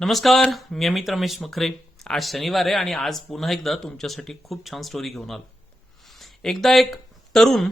नमस्कार मी अमित रमेश मखरे. आज शनिवार आहे आणि आज पुन्हा एकदा तुमच्यासाठी खूप छान स्टोरी घेऊन आलो. एकदा एक तरुण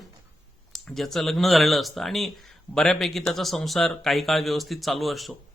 ज्याचं लग्न झालेलं असतं आणि बऱ्यापैकी त्याचा संसार काही काळ व्यवस्थित चालू असतो.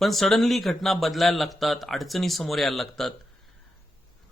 पण सडनली घटना बदलायला लागतात अडचणी समोर यायला लागतात.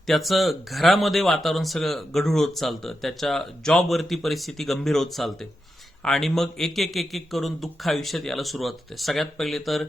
त्याचं घरामध्ये वातावरण सगळं गढूळ होत चालतं. त्याच्या जॉबवरती परिस्थिती गंभीर होत चालते. आणि मग एक एक एक एक करून दुःख आयुष्यात यायला सुरुवात होते. सगळ्यात पहिले तर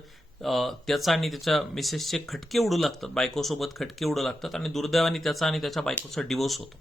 त्याचा आणि त्याच्या मिसेसचे खटके उडू लागतात. बायकोसोबत खटके उडू लागतात आणि दुर्दैवाने त्याचा आणि त्याच्या बायकोचा डिवोर्स होतो.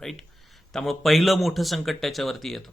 राईट त्यामुळे पहिलं मोठं संकट त्याच्यावरती येतं.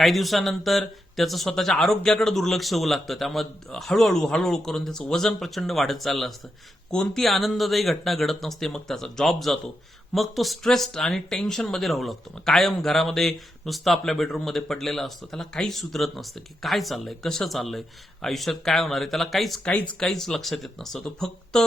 काही दिवसानंतर त्याचं स्वतःच्या आरोग्याकडे दुर्लक्ष होऊ लागतं. त्यामुळे हळूहळू हळूहळू करून त्याचं वजन प्रचंड वाढत चाललं असतं. कोणती आनंददायी घटना घडत नसते मग त्याचा जॉब जातो. मग तो स्ट्रेस्ड आणि टेन्शनमध्ये राहू लागतो. मग कायम घरामध्ये नुसतं आपल्या बेडरूममध्ये पडलेला असतो. त्याला काहीच सुधरत नसतं की काय चाललंय कसं चाललंय आयुष्यात काय होणार आहे? त्याला काहीच काहीच काहीच लक्षात येत नसतं. तो फक्त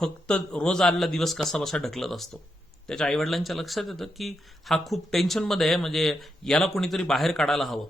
फक्त रोज आलेला दिवस कसा बसा ढकलत असतो. त्याच्या आईवडिलांच्या लक्षात येतं की हा खूप टेन्शनमध्ये आहे. म्हणजे याला कोणीतरी बाहेर काढायला हवं.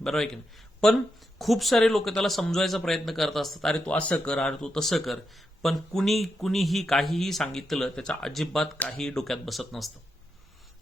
बरोबर आहे की नाही? पण खूप सारे लोक त्याला समजवायचा प्रयत्न करत असतात. अरे तू असं कर अरे तू तसं कर. पण कुणी कुणीही काहीही सांगितलं त्याच्या अजिबात काही डोक्यात बसत नसतं.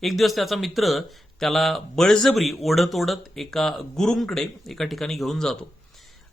एक दिवस त्याचा मित्र त्याला बळजबरी ओढत ओढत एका गुरुंकडे एका ठिकाणी घेऊन जातो.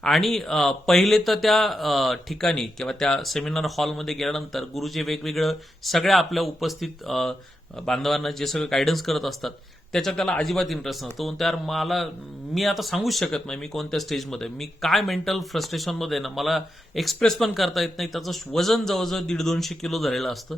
आणि पहिले तर त्या ठिकाणी किंवा त्या सेमिनार हॉलमध्ये गेल्यानंतर गुरुजी वेगवेगळं सगळ्या आपल्या उपस्थित बांधवांना जे सगळं गायडन्स करत असतात त्याच्यात त्याला अजिबात इंटरेस्ट नसतो त्यावर मला मी आता सांगूच शकत नाही मी कोणत्या स्टेजमध्ये मी काय मेंटल फ्रस्ट्रेशनमध्ये ना मला एक्सप्रेस पण करता येत नाही. त्याचं वजन जवळजवळ दीड दोनशे किलो झालेलं असतं.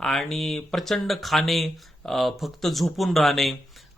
आणि प्रचंड खाणे फक्त झोपून राहणे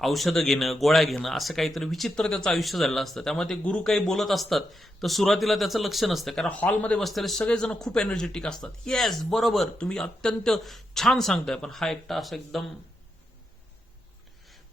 औषधं घेणं गोळ्या घेणं असं काहीतरी विचित्र त्याचं आयुष्य झालेलं असतं. त्यामुळे ते गुरु काही बोलत असतात तर सुरुवातीला त्याचं लक्ष नसतं. कारण हॉलमध्ये बसलेले सगळेजण खूप एनर्जेटिक असतात. येस बरोबर तुम्ही अत्यंत छान सांगताय पण हा एकटा असं एकदम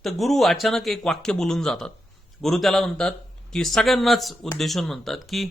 तर गुरु अचानक एक वाक्य बोलून जातात. गुरु त्याला म्हणतात की सगळ्यांनाच उद्देशून म्हणतात की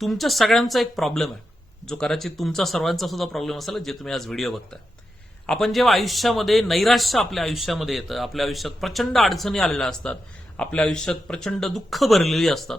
तुमच्या सगळ्यांचा एक प्रॉब्लेम आहे. जो कदाचित तुमचा सर्वांचा सुद्धा प्रॉब्लेम असेल जे तुम्ही आज व्हिडिओ बघताय. आपण जेव्हा आयुष्यामध्ये नैराश्य आपल्या आयुष्यामध्ये येतं आपल्या आयुष्यात प्रचंड अडचणी आलेल्या असतात आपल्या आयुष्यात प्रचंड दुःख भरलेली असतात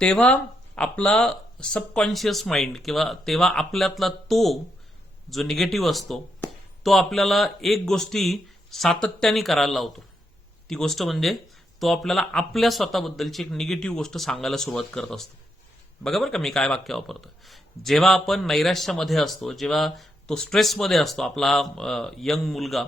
तेव्हा आपला सबकॉन्शियस माइंड किंवा तेव्हा आपल्यातला तो जो निगेटिव्ह असतो तो आपल्याला एक गोष्टी सातत्याने करायला लावतो. ती गोष्ट म्हणजे तो आपल्याला आपल्या स्वतःबद्दलची एक निगेटिव्ह गोष्ट सांगायला सुरुवात करत असतो. बघा बरं का मी काय वाक्य वापरतोय. जेव्हा आपण नैराश्यामध्ये असतो जेव्हा तो स्ट्रेसमध्ये असतो आपला यंग मुलगा.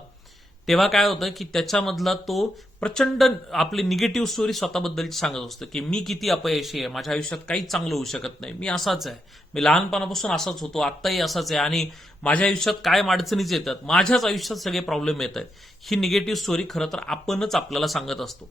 तेव्हा काय होतं की त्याच्यामधला तो प्रचंड आपली निगेटिव्ह स्टोरी स्वतःबद्दलची सांगत असतो की मी किती अपयशी आहे माझ्या आयुष्यात काहीच चांगलं होऊ शकत नाही मी असाच आहे. मी लहानपणापासून असाच होतो आत्ताही असाच आहे आणि माझ्या आयुष्यात काय अडचणीच येतात माझ्याच आयुष्यात सगळे प्रॉब्लेम येत आहेत. ही निगेटिव्ह स्टोरी खरं तर आपणच आपल्याला सांगत असतो.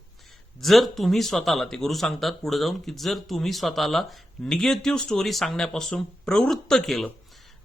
जर तुम्ही स्वतःला ते गुरु सांगतात पुढे जाऊन की जर तुम्ही स्वतःला निगेटिव्ह स्टोरी सांगण्यापासून प्रवृत्त केलं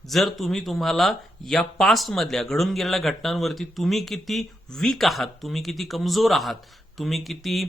जर तुम्ही तुम्हाला या पास्ट मधल्या घडून गेलेल्या घटनांवरती तुम्ही किती वीक आहात तुम्ही किती कमजोर आहात तुम्ही किती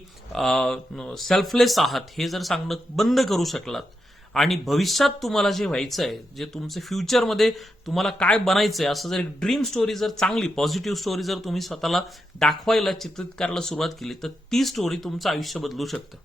सेल्फलेस आहात हे जर सांगणं बंद करू शकलात आणि भविष्यात तुम्हाला जे व्हायचं आहे जे तुमचं फ्युचरमध्ये तुम्हाला काय बनायचं आहे असं जर एक ड्रीम स्टोरी जर चांगली पॉझिटिव्ह स्टोरी जर तुम्ही स्वतःला दाखवायला चित्रित करायला सुरुवात केली तर ती स्टोरी तुमचं आयुष्य बदलू शकतं.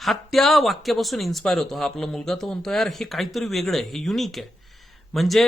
हा त्या वाक्यापासून इन्स्पायर होतो. हा आपला मुलगा तो म्हणतो यार हे काहीतरी वेगळं आहे हे युनिक आहे. म्हणजे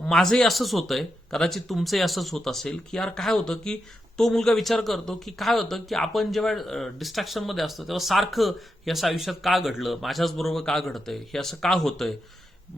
माझंही असंच होतंय. कदाचित तुमचंही असंच होत असेल की यार काय होतं की तो मुलगा विचार करतो की काय होतं की आपण जेव्हा डिस्ट्रॅक्शनमध्ये असतो तेव्हा सारखं हे असं आयुष्यात का घडलं? माझ्याच बरोबर का घडतंय? हे असं का होतंय?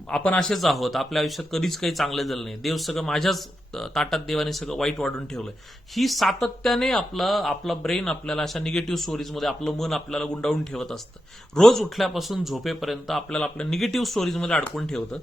आपण असेच आहोत. आपल्या आयुष्यात कधीच काही चांगलं झालं नाही. देव सगळं माझ्याच ताटात देवाने सगळं वाईट वाढून ठेवलंय. ही सातत्याने आपलं आपला ब्रेन आपल्याला अशा निगेटिव्ह स्टोरीजमध्ये आपलं मन आपल्याला गुंडाळून ठेवत असतं. रोज उठल्यापासून झोपेपर्यंत आपल्याला आपल्या निगेटिव्ह स्टोरीजमध्ये अडकून ठेवतं.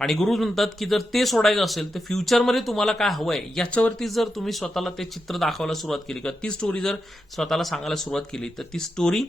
आणि गुरु म्हणतात की जर ते सोडायचं असेल तर फ्युचरमध्ये तुम्हाला काय हवंय याच्यावरती जर तुम्ही स्वतःला ते चित्र दाखवायला सुरुवात केली किंवा ती स्टोरी जर स्वतःला सांगायला सुरुवात केली तर ती स्टोरी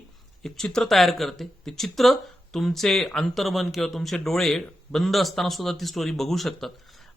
एक चित्र तयार करते. ते चित्र तुमचे अंतर्मन किंवा तुमचे डोळे बंद असताना सुद्धा ती स्टोरी बघू शकतात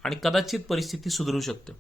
आणि कदाचित परिस्थिती सुधरू शकते.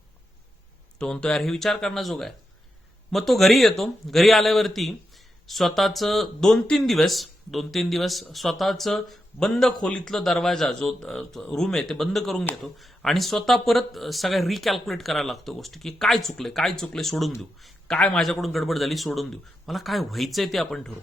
तो म्हणतो यार हे विचार करण्याजोगा आहे. मग तो घरी येतो. घरी आल्यावरती स्वतःचं दोन तीन दिवस दोन तीन दिवस स्वतःचं बंद खोलीतलं दरवाजा जो रूम आहे ते बंद करून घेतो. आणि स्वतः परत सगळ्या रिकॅल्क्युलेट करायला लागतो गोष्टी की काय चुकले काय चुकले सोडून देऊ. काय माझ्याकडून गडबड झाली सोडून देऊ. मला काय व्हायचंय ते आपण ठरवू.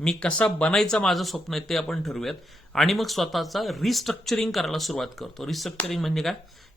मी कसा बनायचं माझं स्वप्न आहे ते आपण ठरवूयात. आणि मग स्वतःचा रिस्ट्रक्चरिंग करायला सुरुवात करतो. रिस्ट्रक्चरिंग म्हणजे काय?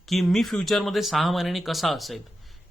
की मी फ्युचरमध्ये सहा महिन्यांनी कसा असेल?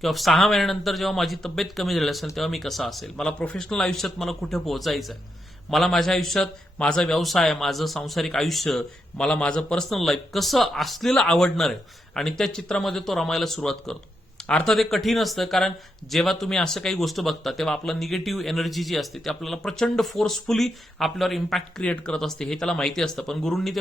किंवा सहा महिन्यानंतर जेव्हा माझी तब्येत कमी झाली असेल तेव्हा मी कसा असेल? मला प्रोफेशनल आयुष्यात मला कुठे पोहोचायचं आहे मला माझ्या आयुष्यात माझा व्यवसाय माझं सांसारिक आयुष्य मला माझं पर्सनल लाईफ कसं असलेलं आवडणार आहे? आणि त्या चित्रामध्ये तो रमायला सुरुवात करतो. अर्थात हे कठीण असतं कारण जेव्हा तुम्ही असं काही गोष्ट बघता तेव्हा आपलं निगेटिव्ह एनर्जी जी असते ती आपल्याला प्रचंड फोर्सफुली आपल्यावर इम्पॅक्ट क्रिएट करत असते हे त्याला माहिती असतं. पण गुरुंनी ते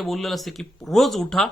बोललेलं असते की रोज उठा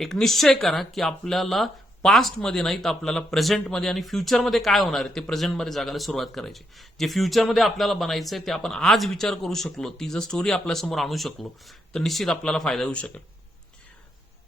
एक निश्चय करा की आपल्याला पास्टमध्ये नाही तर आपल्याला प्रेझेंटमध्ये आणि फ्युचरमध्ये काय होणार आहे ते प्रेझेंटमध्ये जगायला सुरुवात करायची. जे फ्युचरमध्ये आपल्याला बनायचंय ते आपण आज विचार करू शकलो ती जर स्टोरी आपल्यासमोर आणू शकलो तर निश्चित आपल्याला फायदा होऊ शकेल.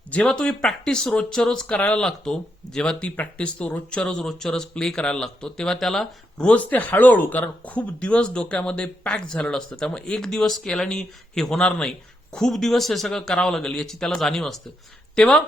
जेव्हा तुम्ही प्रॅक्टिस रोजच्या रोज करायला लागतो जेव्हा ती प्रॅक्टिस तो रोजच्या रोज रोजच्या रोज प्ले करायला लागतो तेव्हा त्याला रोज ते हळूहळू कारण खूप दिवस डोक्यामध्ये पॅक झालेलं असतं. त्यामुळे एक दिवस केल्याने हे होणार नाही. खूप दिवस हे सगळं करावं लागेल याची त्याला जाणीव असते. तेव्हा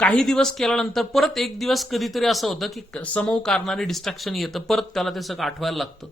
काही दिवस केल्यानंतर परत एक दिवस कधीतरी असं होतं की समूह कारणारे डिस्ट्रॅक्शन येतं परत त्याला ते सगळं आठवायला लागतं.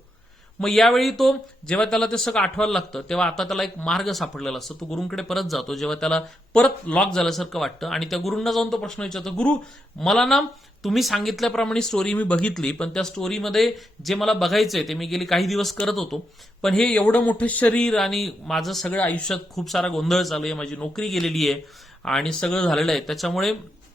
मग यावेळी तो जेव्हा त्याला ते सगळं आठवायला लागतं तेव्हा आता त्याला एक मार्ग सापडलेला असतो. तो गुरुंकडे परत जातो. जेव्हा त्याला परत लॉक झाल्यासारखं वाटतं आणि त्या गुरूंना जाऊन तो प्रश्न विचारतो गुरु मला ना तुम्ही सांगितल्याप्रमाणे स्टोरी मी बघितली पण त्या स्टोरीमध्ये जे मला बघायचंय ते मी गेली काही दिवस करत होतो. पण हे एवढं मोठं शरीर आणि माझं सगळं आयुष्यात खूप सारा गोंधळ चालू आहे माझी नोकरी गेलेली आहे. आणि सगळं झालेलं आहे. त्याच्यामुळे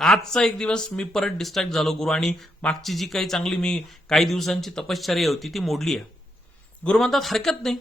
आजचा एक दिवस मी परत डिस्ट्रॅक्ट झालो गुरु आणि मागची जी काही चांगली मी काही दिवसांची तपश्चर्या होती ती मोडली आहे. गुरु म्हणतात हरकत नाही.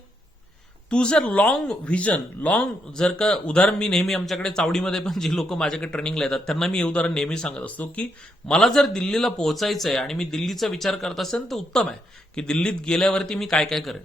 तू जर लॉंग व्हिजन लॉंग जर का उदाहरण मी नेहमी आमच्याकडे चावडीमध्ये पण जे लोक माझ्याकडे ट्रेनिंगला येतात त्यांना मी हे उदाहरण नेहमी सांगत असतो की मला जर दिल्लीला पोहोचायचं आहे आणि मी दिल्लीचा विचार करत असेल तर उत्तम आहे. की दिल्लीत गेल्यावरती मी काय काय करेन?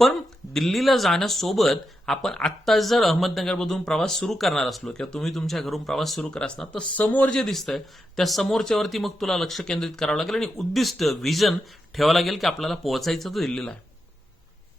पण दिल्लीला जाण्यासोबत आपण आत्ताच जर अहमदनगरमधून प्रवास सुरू करणार असलो किंवा तुम्ही तुमच्या घरून प्रवास सुरू करा असणार तर समोर जे दिसतंय त्या समोरच्यावरती मग तुला लक्ष केंद्रित करावं लागेल आणि उद्दिष्ट व्हिजन ठेवावं लागेल की आपल्याला पोहोचायचं तर दिल्लीला आहे.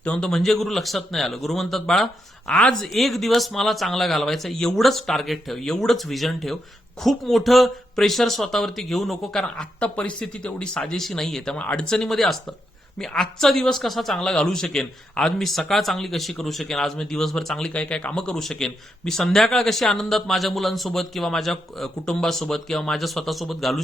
तेव्हा म्हणतो म्हणजे गुरु लक्षात नाही आलं. गुरु म्हणतात बाळा आज एक दिवस मला चांगला घालवायचा एवढंच टार्गेट ठेव एवढंच व्हिजन ठेव. खूप मोठं प्रेशर स्वतःवरती घेऊ नको कारण आत्ता परिस्थिती तेवढी साजेशी नाहीये त्यामुळे अडचणीमध्ये असतं. मी आजचा दिवस कसा चांगला घालू शकेन? आज मी सकाळ चांगली कशी करू शकेन? आज मी दिवसभर चांगली काय काय कामं करू शकेन? मी संध्याकाळ कशी आनंदात माझ्या मुलांसोबत किंवा माझ्या कुटुंबासोबत किंवा माझ्या स्वतःसोबत घालू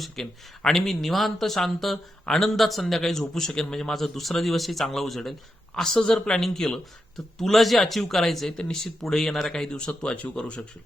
शकेन? आणि मी निवांत शांत आनंदात संध्याकाळी झोपू शकेन म्हणजे माझा दुसरा दिवसही चांगला उजडेल. असं जर प्लॅनिंग केलं तर तुला जे अचीव करायचंय ते निश्चित पुढे येणाऱ्या काही दिवसात तू अचीव करू शकशील.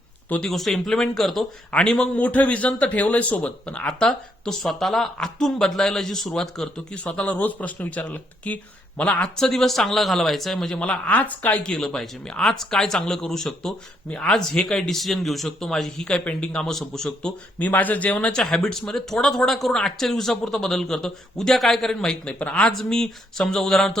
तो ती गोष्ट इम्प्लिमेंट करतो. आणि मग मोठं विजन तर ठेवलंय सोबत. पण आता तो स्वतःला आतून बदलायला जी सुरुवात करतो की स्वतःला रोज प्रश्न विचारायला लागतो की मला आजचा दिवस चांगला घालवायचा आहे म्हणजे मला आज काय केलं पाहिजे? मी आज काय चांगलं करू शकतो? मी आज हे काय डिसिजन घेऊ शकतो? माझी ही काय पेंडिंग कामं संपू शकतो? मी माझ्या जेवणाच्या हॅबिट्समध्ये थोडा थोडा करून आजच्या दिवसापुरता बदल करतो. उद्या काय करेन माहीत नाही पण आज मी समजा उदाहरणार्थ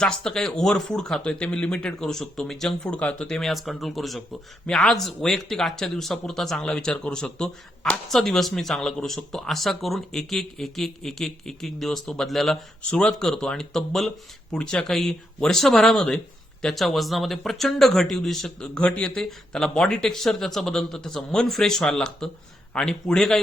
जास्त काही ओव्हर फूड खातोय ते मी लिमिटेड करू शकतो. मी जंक फूड खातो ते मी आज कंट्रोल करू शकतो. मी आज वैयक्तिक आजच्या दिवसापुरता चांगला विचार करू शकतो. आजचा दिवस मी चांगला करू शकतो. असा करून एक एक एक एक एक एक एक एक दिवस तो बदलायला सुरुवात करतो. आणि तब्बल पुढच्या काही वर्षभरामध्ये त्याच्या वजनामध्ये प्रचंड घट येऊ शक घट येते. त्याला बॉडी टेक्स्चर त्याचं बदलतं त्याचं मन फ्रेश व्हायला लागतं. आणि पुढे काही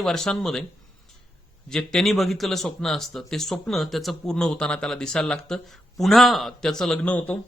वर्षांमध्ये जे त्यांनी बघितलेलं स्वप्न असतं ते स्वप्न त्याचं पूर्ण होताना त्याला दिसायला लागतं. पुन्हा त्याचं लग्न होतं.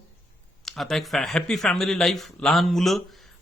आता एक फॅ हॅपी फॅमिली लाईफ लहान मुलं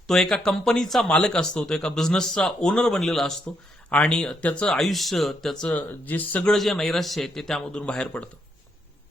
तो एका कंपनीचा मालक असतो तो एका बिझनेसचा ओनर बनलेला असतो आणि त्याचं आयुष्य त्याचं जे सगळं जे नैराश्य आहे ते त्यामधून बाहेर पडतं.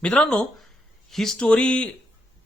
मित्रांनो ही स्टोरी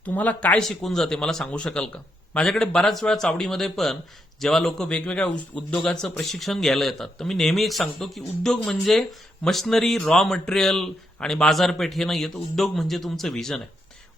तुम्हाला काय शिकून जाते मला सांगू शकाल का? माझ्याकडे बऱ्याच वेळा चावडीमध्ये पण जेव्हा लोक वेगवेगळ्या उद्योगाचं प्रशिक्षण घ्यायला येतात तर मी नेहमी एक सांगतो की उद्योग म्हणजे मशिनरी रॉ मटेरियल आणि बाजारपेठ हे नाही तर उद्योग म्हणजे तुमचं व्हिजन आहे.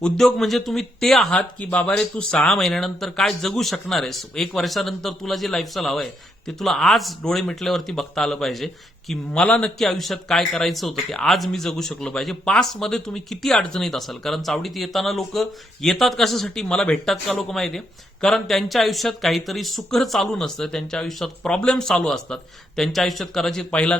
उद्योग म्हणजे तुम्ही ते आहात की बाबा रे तू सहा महिन्यानंतर काय जगू शकणार आहेस? एक वर्षानंतर तुला जे लाईफस्टाईल आहे ते तुला आज डोळे मिटल्यावरती बघता आलं पाहिजे. की मला नक्की आयुष्यात काय करायचं होतं ते आज मी जगू शकलो पाहिजे. पासमध्ये तुम्ही किती अडचणीत असाल? कारण चावडीत येताना लोक येतात कशासाठी? मला भेटतात का लोक आहे कारण त्यांच्या आयुष्यात काहीतरी सुकर चालू नसतं. त्यांच्या आयुष्यात प्रॉब्लेम चालू असतात. त्यांच्या आयुष्यात कदाचित पहिला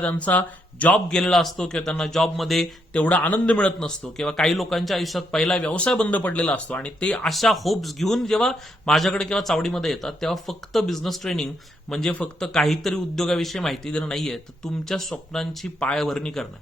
त्यांचा जॉब गेलेला असतो किंवा त्यांना जॉबमध्ये तेवढा आनंद मिळत नसतो किंवा काही लोकांच्या आयुष्यात पहिला व्यवसाय बंद पडलेला असतो आणि ते अशा होप्स घेऊन जेव्हा माझ्याकडे किंवा चावडीमध्ये येतात तेव्हा फक्त बिझनेस ट्रेनिंग म्हणजे फक्त काहीतरी उद्योगाविषयी माहिती देणं नाहीये. तर तुमच्या स्वप्नांची पायाभरणी करणं.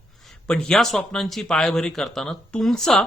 पण ह्या स्वप्नांची पायाभरणी करताना तुमचा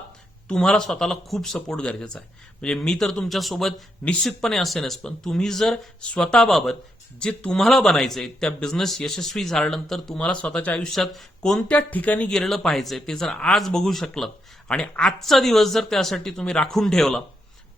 तुम्हाला स्वतःला खूप सपोर्ट गरजेचा आहे. म्हणजे मी तर तुमच्यासोबत निश्चितपणे असेनच पण तुम्ही जर स्वतःबाबत जे तुम्हाला बनायचंय त्या बिझनेस यशस्वी झाल्यानंतर तुम्हाला स्वतःच्या आयुष्यात कोणत्या ठिकाणी गेलेलं पाहिजे ते जर आज बघू शकलात आणि आजचा दिवस जर त्यासाठी तुम्ही राखून ठेवला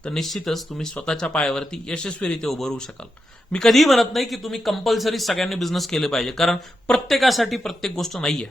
तर निश्चितच तुम्ही स्वतःच्या पायावरती यशस्वीरित्या उभं राहू शकाल. मी कधीही म्हणत नाही की तुम्ही कंपल्सरी सगळ्यांनी बिझनेस केले पाहिजे कारण प्रत्येकासाठी प्रत्येक गोष्ट नाहीये.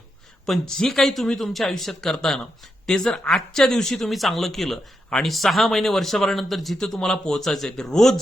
पण जे काही तुम्ही तुमच्या आयुष्यात करताय ना ते जर आजच्या दिवशी तुम्ही चांगलं केलं आणि सहा महिने वर्षभरानंतर जिथे तुम्हाला पोहोचायचंय ते रोज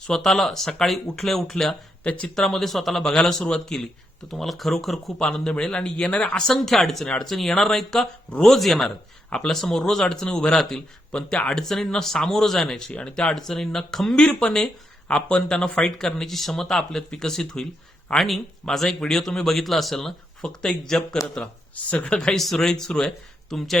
स्वतःला सकाळी उठल्या उठल्या त्या चित्रामध्ये स्वतःला बघायला सुरुवात केली. तर तुम्हाला खरोखर खूप आनंद मिळेल आणि येणाऱ्या असंख्य अडचणी अडचणी येणार नाहीत का? रोज येणार आहेत. आपल्यासमोर रोज अडचणी उभ्या राहतील पण त्या अडचणींना सामोरं जाण्याची आणि त्या अडचणींना खंबीरपणे आपण त्यांना फाईट करण्याची क्षमता आपल्यात विकसित होईल. आणि माझा एक व्हिडिओ तुम्ही बघितला असेल ना फक्त एक जप करत राहा. सगळं काही सुरळीत सुरू आहे. तुमच्या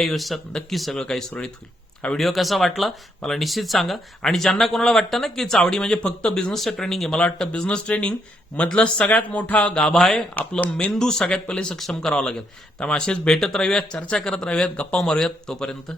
आयुष्यात नक्की सगळं काही सुरळीत होईल. हा व्हिडिओ कसा वाटला मला निश्चित सांगा. आणि ज्यांना कोणाला वाटतं ना की चावडी म्हणजे फक्त बिझनेसचं ट्रेनिंग आहे मला वाटतं बिझनेस ट्रेनिंग मधला सगळ्यात मोठा गाभा आहे आपलं मेंदू सगळ्यात पहिले सक्षम करावा लागेल. त्यामुळे असेच भेटत राहूयात चर्चा करत राहूयात गप्पा मारूयात तोपर्यंत.